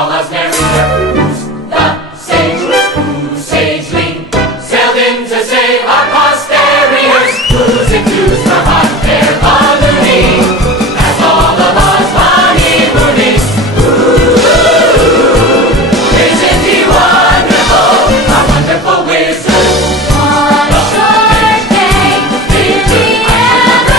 all us merry.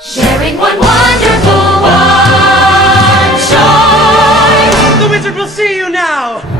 Sharing one wonderful one shine. The wizard will see you now.